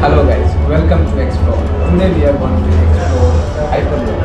Hello guys, welcome to Explore. Today we are going to explore Hyperloop.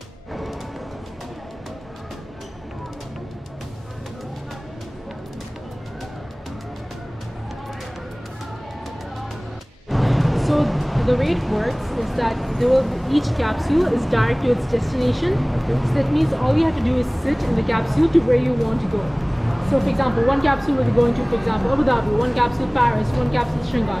So the way it works is that there will each capsule is direct to its destination. Okay. So that means all you have to do is sit in the capsule to where you want to go. So for example, one capsule will be going to, for example, Abu Dhabi, one capsule Paris, one capsule Shanghai.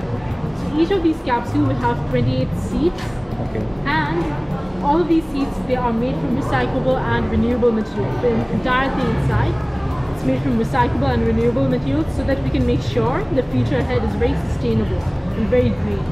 So each of these capsules will have 28 seats Okay. and all of these seats they are made from recyclable and renewable material. The entire thing inside it's made from recyclable and renewable materials so that we can make sure the future ahead is very sustainable and very green.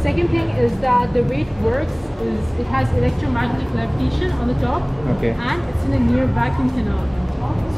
Second thing is that the way it works is it has electromagnetic levitation on the top Okay. and it's in a near vacuum canal.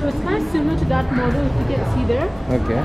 So it's kind of similar to that model if you can see there. Okay.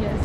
Yes.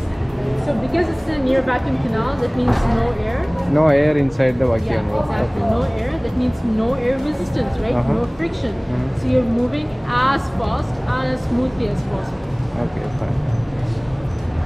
So because it's a near vacuum canal, that means no air. No air inside the vacuum. Yeah, exactly. No air. That means no air resistance, right? Uh-huh. No friction. Mhm. So you're moving as fast and as smoothly as possible. Okay, fine.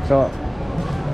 So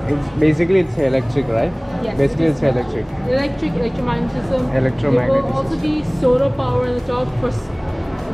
it's basically it's electric, right? Yes, Basically it it's electric. Electric, electromagnetism. Electromagnetism. There will also be solar power on the top for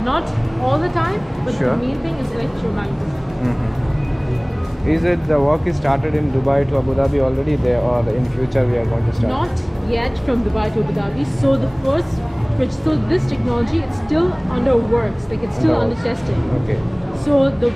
not all the time, but Sure. the main thing is electromagnetism. hmm Is it the work is started in Dubai to Abu Dhabi already there or in future we are going to start? Not yet from Dubai to Abu Dhabi. So the first, which so this technology, it's still under works. Like it's still Under under testing. Okay. So the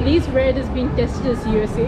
place where it is being tested is USA,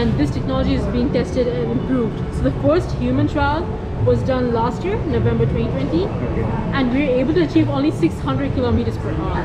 and this technology is being tested and improved. So the first human trial was done last year, November 2020, and we were able to achieve only 600 kilometers per hour.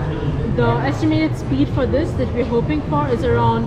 The estimated speed for this that we're hoping for is around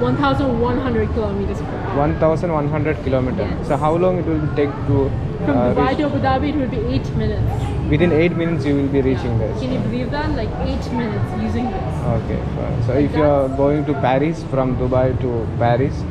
1,100 kilometers per hour. 1100 kilometers. Yes. So how long it will take to From uh, Dubai to Abu Dhabi, it will be eight minutes. Within 8 minutes you will be reaching Yeah. this. Can you believe that? Like eight minutes using this. Okay, fine. So Like if you are going to Paris from Dubai to Paris,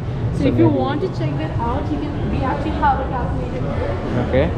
So if you want to check that out, you can. We actually have a calculator. Okay.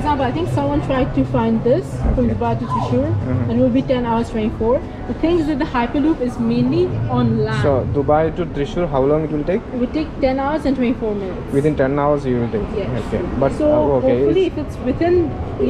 Example, I think someone tried to find this from Okay. Dubai to Trishur, Mhm. and it will be 10 hours 24. The thing is that the Hyperloop is mainly on land. So Dubai to Trishur, how long it will take? it will take 10 hours and 24 minutes. Within 10 hours you will take. Yes. Okay. But so uh, okay. hopefully, it's- if it's within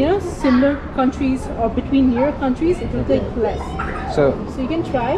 you know similar countries or between near countries, it will take less. So So you can try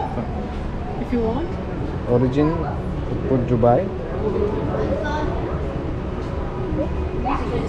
if you want. origin put Dubai.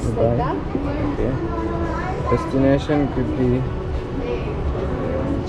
Dubai. like that. Okay. Destination could be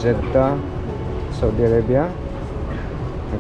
Jeddah, Saudi Arabia.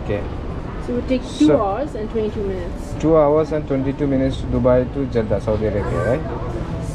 Okay. So it would take two So- hours and 22 minutes. 2 hours and 22 minutes to Dubai to Jeddah, Saudi Arabia, right?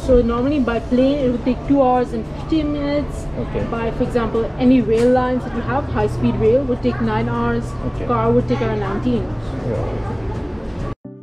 So normally by plane it would take two hours and 15 minutes. Okay. By, for example, any rail lines that you have, high-speed rail would take nine hours. Okay. Car would take around 19. Yeah.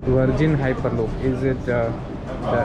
Virgin Hyperloop, is it uh, the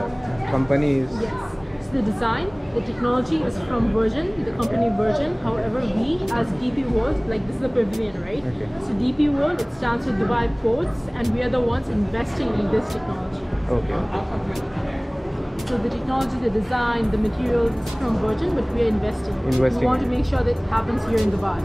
company is Yes. So the design, the technology is from Virgin, the company Virgin. However, we as DP World, like this is a pavilion, right? Okay. So DP World, it stands for Dubai Ports, and we are the ones investing in this technology. okay? So the technology, the design, the materials is from Virgin, but we are investing. Investing. We want to make sure that it happens here in Dubai.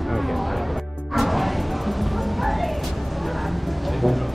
Okay.